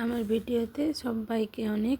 আমার ভিডিওতে সবাইকে অনেক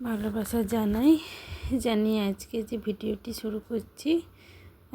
ভালোবাসা জানাই, জানিয়ে আজকে যে ভিডিওটি শুরু করছি।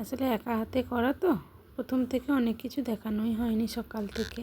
আসলে একা হাতে করা তো, প্রথম থেকে অনেক কিছু দেখানোই হয়নি সকাল থেকে।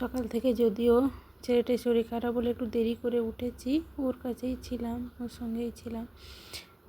সকাল থেকে যদিও ছেলেটার শরীর খারাপ বলে একটু দেরি করে উঠেছি, ওর কাছেই ছিলাম, ওর সঙ্গেই ছিলাম।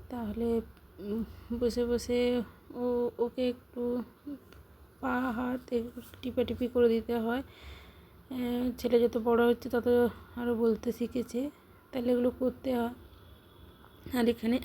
তাহলে বসে বসে ও, ওকে একটু পা, হাত, একটু টিপাটিপি করে দিতে হয়। ছেলে যত বড় হচ্ছে তত আরও বলতে শিখেছে। তাহলে এগুলো করতে হয়। আর এখানে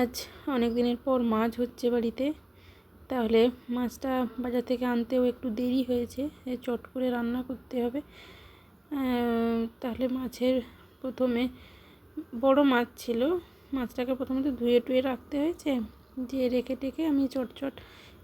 আজ অনেক দিনের পর মাছ হচ্ছে বাড়িতে। তাহলে মাছটা বাজার থেকে আনতেও একটু দেরি হয়েছে চট করে রান্না করতে হবে। তাহলে মাছের প্রথমে বড় মাছ ছিল। মাছটাকে প্রথমে তো ধুয়ে টুয়ে রাখতে হয়েছে। দিয়ে রেখে টেখে আমি চট চট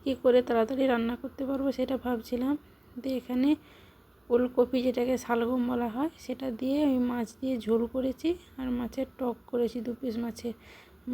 কী করে তাড়াতাড়ি রান্না করতে পারব সেটা ভাবছিলাম। দিয়ে এখানে ওলকপি যেটাকে শালগম বলা হয়, সেটা দিয়ে আমি মাছ দিয়ে ঝোল করেছি আর মাছের টক করেছি, দু পিস মাছের।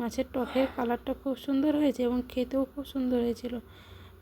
মাছের টকের কালারটা খুব সুন্দর হয়েছে এবং খেতেও খুব সুন্দর হয়েছিল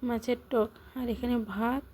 মাছের টক। আর এখানে ভাত,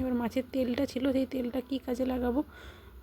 এবার মাছের তেলটা ছিল, সেই তেলটা কী কাজে লাগাবো?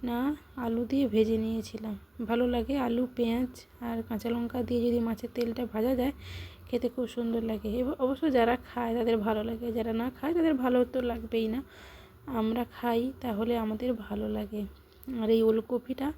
না, আলু দিয়ে ভেজে নিয়েছিলাম। ভালো লাগে আলু, পেঁয়াজ আর কাঁচা লঙ্কা দিয়ে যদি মাছের তেলটা ভাজা যায়, খেতে খুব সুন্দর লাগে। এবার অবশ্য যারা খায় তাদের ভালো লাগে, যারা না খায় তাদের ভালো তো লাগবেই না। আমরা খাই তাহলে আমাদের ভালো লাগে। আর এই ওলকপিটা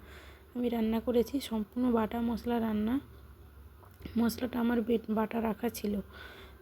আমি রান্না করেছি, সম্পূর্ণ বাটা মশলা রান্না। মশলাটা আমার বেট রাখা ছিল।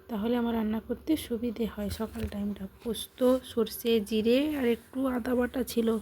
তাহলে আমার রান্না করতে সুবিধে হয় সকাল টাইমটা। পোস্ত, সর্ষে, জিরে আর একটু আদা বাটা ছিল।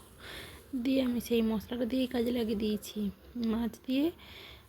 দিয়ে আমি সেই মশলাটা দিয়েই কাজে লাগিয়ে দিয়েছি। মাছ দিয়ে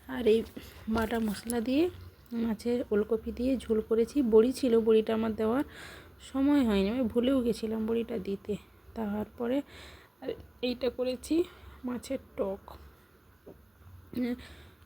আর এই বাটা মশলা দিয়ে মাছের ওলকপি দিয়ে ঝোল করেছি। বড়ি ছিল, বড়িটা আমার দেওয়ার। সময় হয়নি, আমি ভুলেও গেছিলাম বড়িটা দিতে। তারপরে এইটা করেছি মাছের টক।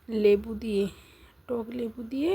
লেবু দিয়ে, টক লেবু দিয়ে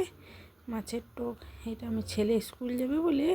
মাছের টক। এটা আমি ছেলে স্কুল যাবে বলে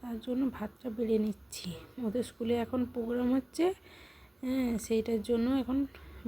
তার জন্য ভাতটা বেড়ে নিচ্ছি। ওদের স্কুলে এখন প্রোগ্রাম হচ্ছে হ্যাঁ সেইটার জন্য এখন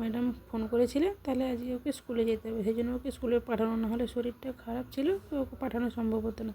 ম্যাডাম ফোন করেছিলেন, তাহলে আজকে ওকে স্কুলে যেতে হবে। সেই জন্য ওকে স্কুলে পাঠানো না হলে শরীরটা খারাপ ছিল ওকে পাঠানো সম্ভব হতো না।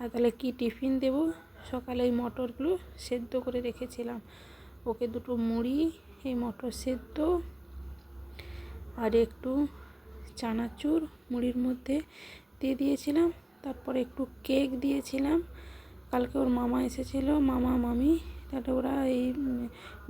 আর তাহলে কী টিফিন দেবো? সকালে এই মটরগুলো সেদ্ধ করে রেখেছিলাম। ওকে দুটো মুড়ি, এই মটর সেদ্ধ আর একটু চানাচুর মুড়ির মধ্যে দিয়ে দিয়েছিলাম। তারপরে একটু কেক দিয়েছিলাম। কালকে ওর মামা এসেছিল, মামা, মামি। তাহলে ওরা এই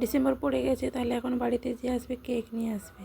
ডিসেম্বর পড়ে গেছে, তাহলে এখন বাড়িতে যে আসবে, কেক নিয়ে আসবে।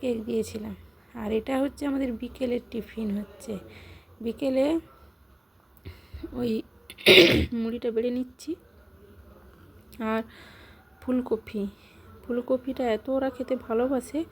কেক দিয়েছিলাম। আর এটা হচ্ছে আমাদের বিকেলের টিফিন হচ্ছে। বিকেলে ওই মুড়িটা বেড়ে নিচ্ছি। আর ফুলকপি, ফুলকপিটা এত ওরা খেতে ভালোবাসে,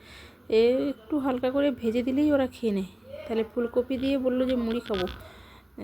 এ একটু হালকা করে ভেজে দিলেই ওরা খেয়ে নেয়। তাহলে ফুলকপি দিয়ে বলল যে মুড়ি খাব।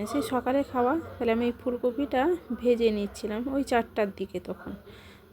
সেই সকালে খাওয়া, তাহলে আমি এই ফুলকপিটা ভেজে নিচ্ছিলাম ওই চারটার দিকে তখন।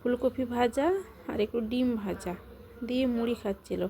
ফুলকপি ভাজা আর একটু ডিম ভাজা দিয়ে মুড়ি খাচ্ছিল।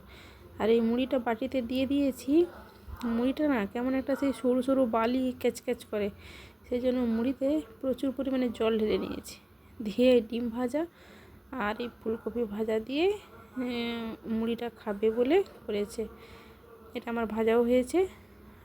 আর এই মুড়িটা বাটিতে দিয়ে দিয়েছি। মুড়িটা না কেমন একটা সেই সরু সরু বালি ক্যাচ ক্যাচ করে। সেই জন্য মুড়িতে প্রচুর পরিমাণে জল ঢেলে নিয়েছি। দিয়ে ডিম ভাজা আর এই ফুলকপি ভাজা দিয়ে মুড়িটা খাবে বলে করেছে। এটা আমার ভাজাও হয়েছে।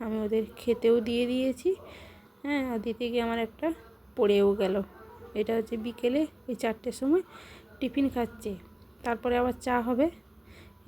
আমি ওদের খেতেও দিয়ে দিয়েছি। হ্যাঁ আর দিতে গিয়ে আমার একটা পড়েও গেল। এটা হচ্ছে বিকেলে ওই চারটের সময় টিফিন খাচ্ছে। তারপরে আবার চা হবে।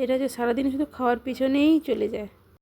এটা হচ্ছে সারাদিন শুধু খাওয়ার পিছনেই চলে যায়।